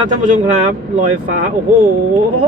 ครับท่านผู้ชมครับลอยฟ้าโอ้โหโอ้โห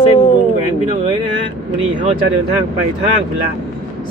เส้นวงแหวนพี่น้องเอ๋ยนะฮะวันนี้เราจะเดินทางไปทางพิละ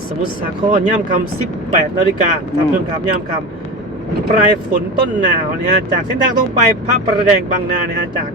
สมุทรสาครย่ำคำ18นาฬิกาท่านผู้ชมครับย่ำคำปลายฝนต้นหนาวนะฮะจากเส้นทางตรงไปพระประแดงบางนานะฮะจาก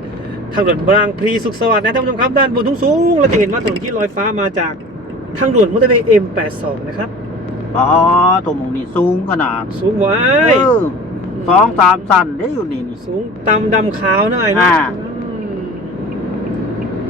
ทางด่วนบางพลีสุขสวัสดิ์นะท่านผู้ชมครับด้านบนทุ่งสูงเราจะเห็นว่าถนนที่ลอยฟ้ามาจากทางด่วนมอเตอร์เวย์ M82 นะครับอ๋อตัวหมองนี่สูงขนาดสูงไว้เออ สองสามสันได้อยู่นี่นี่ สูงตำดำขาวหน่อยนะอ่า อืม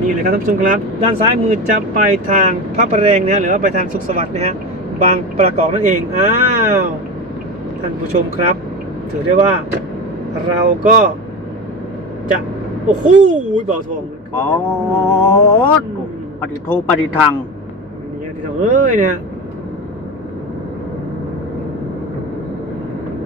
นี่เลยครับท่านผู้ชมครับ ด้านซ้ายมือจะไปทางพระประแดงนะฮะหรือว่าไปทางสุขสวัสดิ์นะฮะบางประกอบนั่นเองอ้าวท่านผู้ชมครับ ถือได้ว่าเราก็จะโอ้โหเบาทองอ๋อปฏิโทปฏิทัง นี่ที่ทองเอ้ยเนี่ย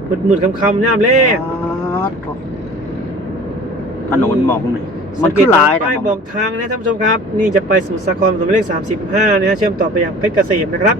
มืดมืดๆคำๆย่ามแรกอ๋อโถ่ถนนหมองนี่มันคือหลายสังเกตตมป้ายบอกทางนะท่านผู้ชมครับ นี่จะไปสมุทรสาครถนนเลข 35นะฮะเชื่อมต่อไปยังเพชรเกษมนะครับ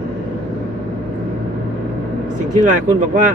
สิ่งที่หลายคนบอกว่า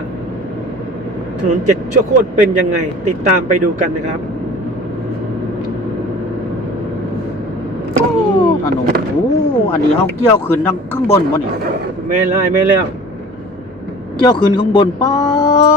ถนนเจ็ดชั่วโคตรเป็นยังไง ติดตามไปดูกันนะครับโอ้ถนนโอ้อันนี้เขาเกี่ยวขึ้นทางข้างบนบ่นี่แม่ไล่แม่แล้ว เกี่ยวขึ้นข้างบนป้า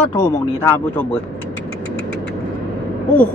ดโทรหมองนี่ท่านผู้ชมเบิดโอ้โห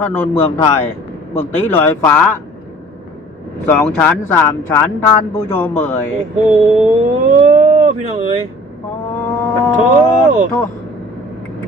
ถนนเมืองไทยเมืองตีลอยฟ้าสองชั้นสามชั้นท่านผู้ชมเอ่ยโอ้โหพี่น้องเอ๋ยโถ่โทษ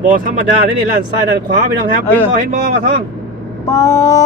บอธรรมดาได้ในด้านซ้ายด้านขวาพี่น้องครับเออเห็นบอเห็นบอมาท่องป้า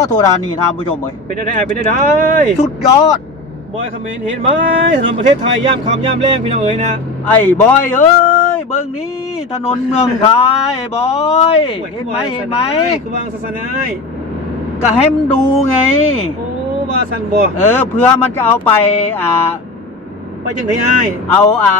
โทษดานนี่ท่านผู้ชมเอ่ยเป็นได้ไอ้เป็นได้ได้สุดยอด บอยคอมเขมนต์เห็นไหมถนนประเทศไทยย่ามคำย่ามแรงพี่น้องเอ๋ยนะไอ้บอยเอ้ยเบิ่งนี้ถนนเมืองไทยบอยเห็นไหมเห็นไหมคือวางศาสนาก็ให้มันดูไง โอ้บาสันบอเออเพื่อมันจะเอาไปอ่า ไปจังไหนอ้ายเอาอ่า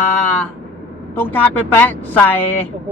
ธงชาติไปแปะใส่โอ้โห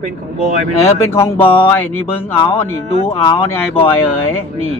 เป็นของบอยเออเป็นของบอยนี่เบิ่งเอานี่ดูเอานี่ไอ้บอยเอ๋ยนี่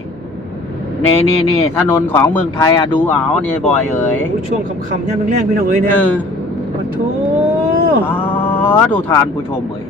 นี่นี่นี่ถนนของเมืองไทยอะดูเอานี่ไอ้บอยเอ๋ยโช่วงคำๆย่ามแรงๆพี่น้องเอ๋ยเนี่ยเออขอโทษอ๋อดูทานผู้ชมเอ๋ย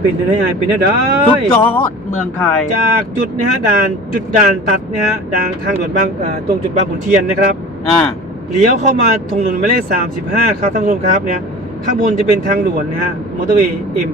เป็นได้ไงเป็นได้ได้สุดยอดเมืองไทย จากจุดนะฮะด่านจุดด่านตัดนะฮะด่านทางด่วนบางเอ่อตรงจุดบางขุนเทียนนะครับอ่าเลี้ยวเข้ามาตรงถนนหมายเลข35ครับท่านผู้ชมครับเนี่ยข้างบนจะเป็นทางด่วนนะฮะมอเตอร์เวย์ M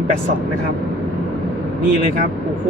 M82 นะครับ นี่เลยครับ โอ้โห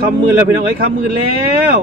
คำมือแล้วพี่น้องเอ้ยคำมือแล้ว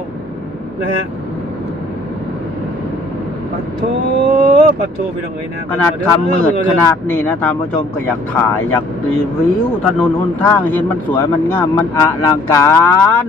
นะฮะปัดโทปัดโทพี่น้องเอ้ยนะขนาดคำมืดขนาดนี้นะท่านผู้ชมก็อยากถ่ายอยากรีวิวถนนหนทางเห็นมันสวยมันงามมันอลังการ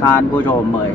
ท่านผู้ชมเอ่ย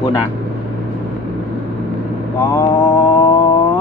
กูนะอ๋อ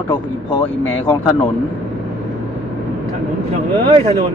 ตกอีพออีแหมของถนน ถนนพี่น้องเอ้ยถนน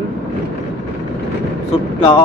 สุดยอ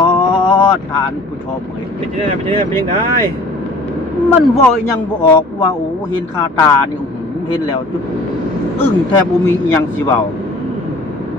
ดท่านผู้ชมเอ่ยเป็นยังไงเป็นยังไงเป็นยังไงมันว่ายังบออกว่าโอ้เห็นคาตานี่อื้อหือเห็นแล้วจุดอึ้งแทบบ่มีอหยังสิเว้า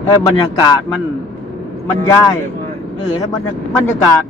แค่บรรยากาศมันมันย้ายเออให้บรรยาบรรยากาศ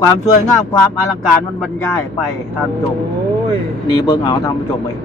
ความสวยงามความอลังการมันบรรยายไปท่านผู้ชมโอ้ยนี่เบิ่งเอาท่านผู้ชมเลย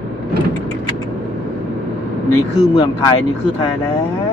นี่คือเมืองไทยนี่คือไทยแล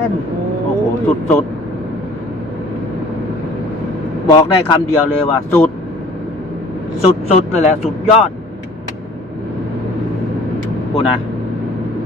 นด์โอ้โหสุดสุด บอกได้คำเดียวเลยว่า สุด สุดสุดเลยแหละ สุดยอดโอ้นะ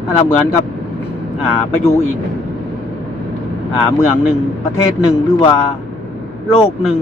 ถ้าเราเหมือนกับ อ่าไปอยู่อีก อ่า เมืองหนึ่งประเทศหนึ่งหรือว่า โลกหนึ่ง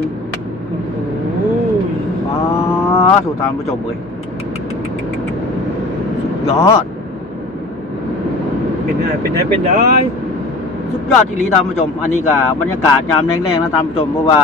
โอ้ยอ๋อถูกทานผู้ชมเลยสุดยอด เป็นยังไงเป็นยังไงเป็นได้สุดยอดที่ลีท่านผู้ชม อันนี้ก็บรรยากาศยามแรงๆนะท่านผู้ชมเพราะว่า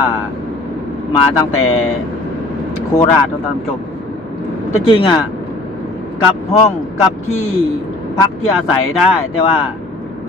มาตั้งแต่โคราชนะท่านผู้ชมแต่จริงอะกลับห้องกลับที่พักที่อาศัยได้ แต่ว่า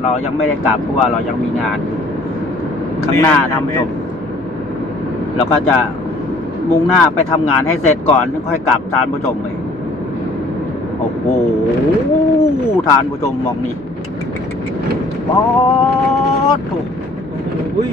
เรายังไม่ได้กลับเพราะว่าเรายังมีงานอยู่ข้างหน้าท่านผู้ชมเราก็จะมุ่งหน้าไปทำงานให้เสร็จก่อนค่อยกลับทานผู้ชมเลยโอ้โหทานผู้ชมมองนี่บอสถูกโอ้ย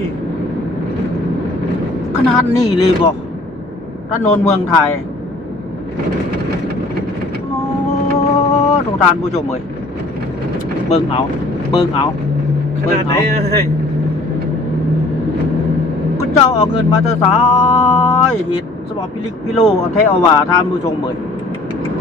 ขนาดนี้เลยบอกถนนเมืองไทยอ๋อถูกทานผู้ชมเลยเบิ่งเอา เบิ่งเอาคขนาดไหนเบิ่งอะเอาก็เจ้าเอาเงินมาเธอสายเห็ดสมองพิลิกพิโลเอาแท้เอาว่าทานผู้ชมเหมือน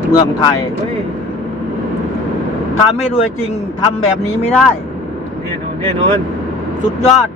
เมืองไทยเฮ้ยทำไม่รวยจริงทำแบบนี้ไม่ได้แน่นอนแน่นอน สุดยอด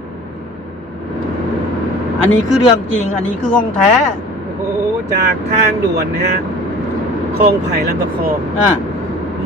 อันนี้คือเรื่องจริง อันนี้คือของแท้ โอ้โหจากทางด่วนนะฮะคลองไผ่ลำตะคองอะ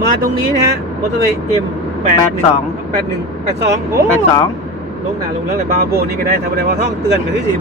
มาตรงนี้นะฮะมอเตอร์เวย์เอ็มแปด82แปดหนึ่งแปดสองโอ้แปดสองลงหนาลงแล้วแต่บาโบนี่ก็ได้ทำอะไรว่าท่องเตือนกันที่สิ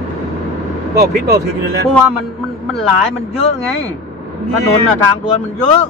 บอกพิษบอกถึงอยู่นั่นแหละเพราะว่ามันมันมันหลายมันเยอะไงถนนน่ะทางด่วนมันเยอะ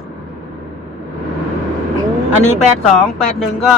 โอันนี้แปดสองแปดหนึ่งก็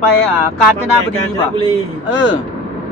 ไปอ่ากาญจนบุรีกาญจป่ะนบุรีเออ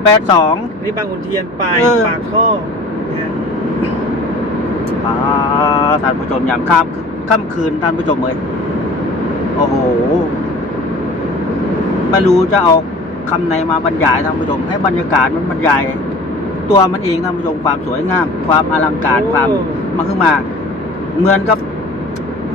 แปดสองอันนี่บางขุนเทียนไปเออ ปากท่อนะฮะอ่าท่านผู้ชมยามค่ำค่ำคืนท่านผู้ชมเลยโอ้โห ไม่รู้จะเอาคำไหนมาบรรยายท่านผู้ชม ให้บรรยากาศมันบรรยาย ตัวมันเองท่านผู้ชมความสวยงาม ความอลังการความ โอ้มาขึ้นมา เหมือนกับ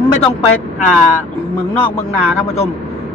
ไม่ต้องไปอ่าเมืองนอกเมืองนาท่านผู้ชม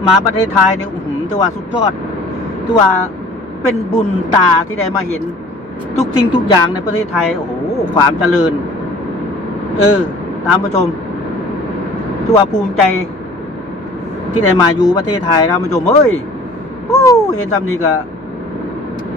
มาประเทศไทยเนี่ยอื้อหือถือว่าสุดยอดถือว่า เป็นบุญตาที่ได้มาเห็น ทุกสิ่งทุกอย่างในประเทศไทย โอ้โหความเจริญ เออ ตามผู้ชมถือว่าภูมิใจ ที่ได้มาอยู่ประเทศไทยท่านผู้ชมเอ้ยปู้เห็นทำนี้ก็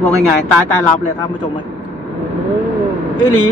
ว่าง่ายๆตายตายรับเลยท่านผู้ชมเลยโอ้เอหลี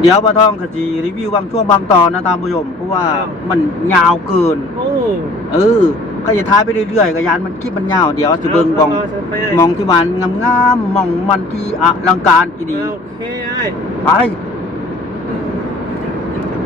เดี๋ยวปะท่องกจีรีวิวบางช่วงบางตอนนะท่านผู้ชมเพราะว่ามันยาวเกินโอ้เออ ก็จะท้ายไปเรื่อยๆก็ยานมันคลิปมันยาวเดี๋ยวจะเบิ่งมองาาาไปไมองที่มันงามๆมองมันที่อลังการอีดีโอเคไอ้ไป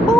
โอ้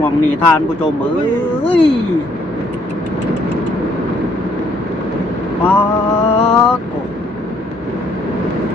มองนี่ท่านผู้ชมเอ้ยป๊าดโอ้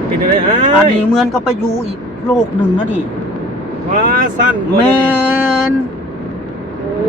เป็นอะไรไอ้อันนี้เหมือนกับไปอยู่อีกโลกหนึ่งนะดิว้าสั้นแมน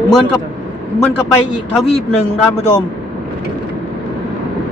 เหมือนกับเห มือนกับไปอีกทวีปหนึ่งท่านผู้ชม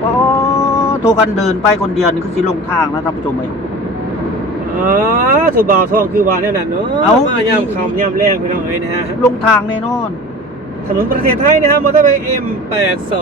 อ๋อโทรกันเดินไปคนเดียวนี่คือสิลงทางนะท่านผู้ชมเอ้ย อ๋อถูกบ่าวทองคือว่าแน่นอนเนาะเอ้ามายามคำยามแรงพี่น้องเอ้ยนะฮะ ลงทางแน่นอน ถนนประเทศไทยนะครับมอเตอร์เวย์ M82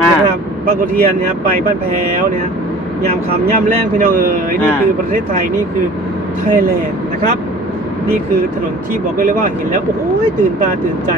อ่า นะครับบางขุนเทียนนะครับไปบ้านแพ้วนะฮะยามคำยามแรงพี่น้องเอ๋ยนี่อ่า คือประเทศไทยนี่คือไทยแลนด์นะครับ นี่คือถนนที่บอกได้เลยว่าเห็นแล้วโอ้ยตื่นตาตื่นใจ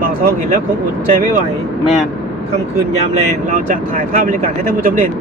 บ่าวทองเห็นแล้วคงอดใจไม่ไหว แมนค่ำคืนยามแรงเราจะถ่ายภาพบรรยากาศให้ท่านผู้ชมเด่น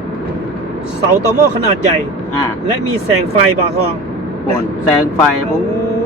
เสาตอหม้อขนาดใหญ่ อ่าและมีแสงไฟบ่าวทองบนแสงไฟโอ้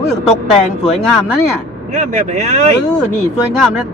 ยตกแต่งสวยงามนะเนี่ยงามแบบไหนเอไอ้อนี่สวยงามนะ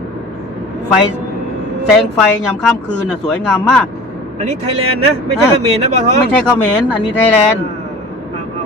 ไฟแสงไฟยามค่ำคืนน่ะสวยงามมาก อันนี้ไทยแลนด์นะ ไม่ใช่อ่าเขมรนะบ่าวทองไม่ใช่เขมรอันนี้ไทยแลนด์อ่าเอาเอา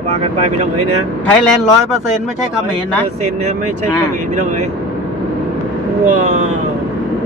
ว่ากันไปพี่น้องเอ๋ยนะไทยแลนด์ร้อยเปอร์เซ็นต์ไม่ใช่เขมรนะเปอร์เซ็นต์นะไม่ใช่อ่าเขมรพี่น้องเอ๋ยว้าว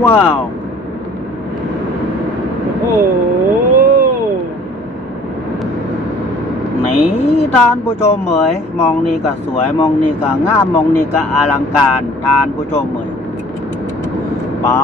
ว้าวโอ้โหนี่ท่านผู้ชมเหมยมองนี่ก็สวยมองนี่ก็งามมองนี่ก็อลังการท่านผู้ชมเหมยป้า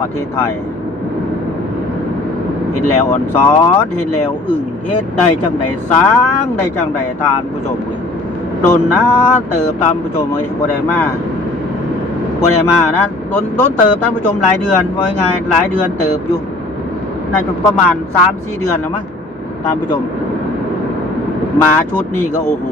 ประเทศไทย เห็นแล้วอ่อนซอนเห็นแล้วอึ่งเฮ็ดได้จังใดสร้างได้จังใดทานผู้ชมเลยโดนนะเติบตามผู้ชมเลยบ่ได้มาบ่ได้มานะโดนโดนเติบท่านผู้ชมหลายเดือนว่าไงหลายเดือนเติบอยู่น่าจะประมาณสามสี่เดือนแล้วมั้งท่านผู้ชม มาชุดนี้ก็โอ้โห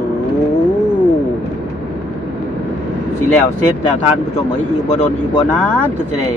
สิแล้วเสร็จแล้วท่านผู้ชมเอ้ยอีกบ่โดนอีกบ่นานก็จะได้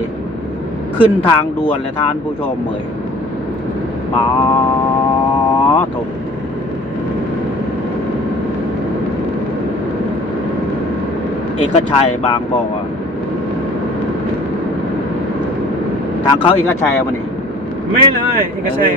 ขึ้นทางด่วนแล้วท่านผู้ชมเอ้ย ป๋าโถเอกชัยบางบ่อทางเขาเอกชัยมันนี่แม่เลยเอกชัย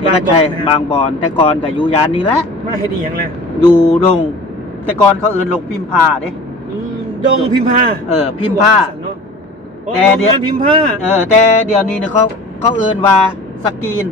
เอกชัยบางบอนแต่ก่อนกับอยู่ยานนี้แหละมาเฮ็ดอีหยังแหละอยู่ดง แต่ก่อนเขาเอื่นลงพิมพ์ผ้าเด้อืมดงพิมพ์ผ้าเออ พิมพ์ผ้าเนาะแต่แต่เดี๋เดี๋ยยววพิมพ์ผ้าเออ แต่เดี๋ยวนี้เนี่ยเขาเขาเอื่นว่าสกรีน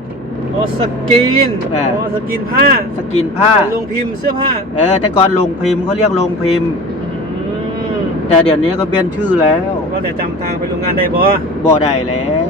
อ๋อสกรีนเอออ๋อ๋อสกรีนผ้าสกรีนผ้า ลงพิมพ์เสื้อผ้าเออ แต่ก่อนลงพิมพ์เขาเรียกลงพิมพ์ อืมแต่เดี๋ยวนี้ก็เปลี่ยนชื่อแล้วก็แต่จำทางไปโรงงานได้บ่บ่ได้แล้ว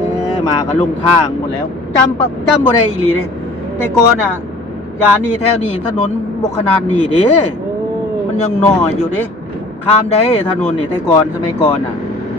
มาก็ลงทางหมดแล้วจำปะจำบ่ได้อีหลีเลยแต่ก่อนอะยานี่แถวนี้ถนนบ่ขนาดนี้เด้ โอ้มันยังน้อยอยู่เด้ข้ามได้ถนนนี่แต่ก่อนสมัยก่อนอะ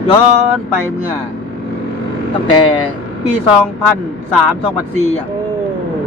ย้อนไปเมื่อ ตั้งแต่ปีสองพันสามสองพันสี่อะโอ้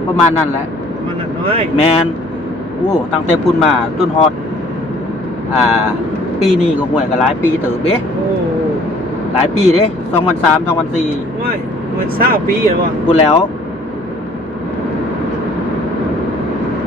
ประมาณนั้นแหละ มันหนักน้อยแมนโอ้ตั้งแต่พุ่นมาจนฮอด อ่า ปีนี้ก็ห่วยกันหลายปีเติบเด้โอ้หลายปีเด้สองพันสามสองพันสี่ไม่มันเศร้าปีแล้ววะพูดแล้ว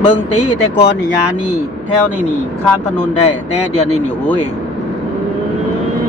เบิ่งตีแต่ก่อนนี่ยานี่แถวนี่นี่ ข้ามถนนได้ แต่เดี๋ยวนี้นี่โอ้ยอื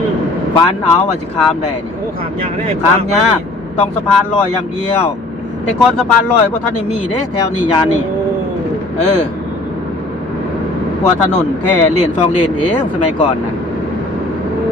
มฟันเอาว่าสิข้ามได้นี่โอ้ขามยากได้ไอ้ข้ามยากต้องสะพานลอยอย่างเดียว แต่ก่อนสะพานลอยบ่ทันได้มีเด้ แถวนี้ยานี่โอ้เออเพราะว่าถนนแค่เลนสองเลนเองสมัยก่อนน่ะโอ้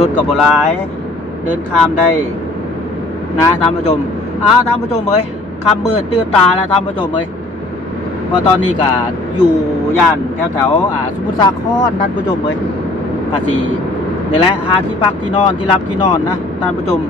รถกับโบราณเดินข้ามได้ นะท่านผู้ชมอ้าวท่านผู้ชมเอ้ยคำมืดตื้อตาแล้วท่านผู้ชมเอ้ยเพราะตอนนี้ก็อยู่ย่านแถวแถวๆอ่าสมุทรสาครท่านผู้ชมเอ้ยภาษีนี่แหละหาที่พักที่นอนที่รับที่นอนนะท่านผู้ชม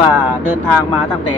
ว่าเดินทางมาตั้งแต่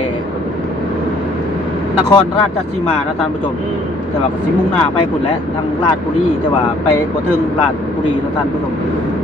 นครราชสีมานะท่านผู้ชมอืมแต่ว่าก็สิมุ่งหน้าไปพุ่นแหล้วทางราชบุรีแต่ว่าไปบ่ถึงราชบุรีนะท่านผู้ชม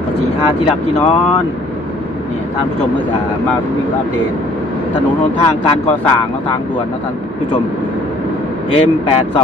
ก็สิหาที่รับที่นอนนี่ท่านผู้ชมก็จะมารีวิวอัปเดตถนนหนทางการก่อสร้างและทางด่วนนะท่านผู้ชม M82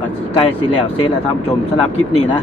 ก็สิใกล้สิแล้วเสร็จแล้วท่านผู้ชมสำหรับคลิปนี้นะ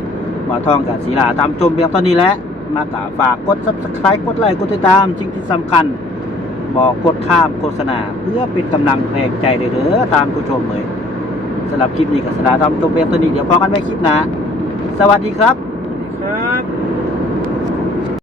มาท่องกับศิลาตามชมเพียงเท่านี้แหละมากะฝากกด Subscribe กดไลค์กดติดตามสิ่งที่สำคัญ บอกกดข้ามโฆษณา เพื่อเป็นกำลังแรงใจเด้อตามผู้ชมเลยสำหรับคลิปนี้ก็สนาทำจบเพียงตัวนี้เดี๋ยวพอกันไว้คลิปหนะสวัสดีครับครับ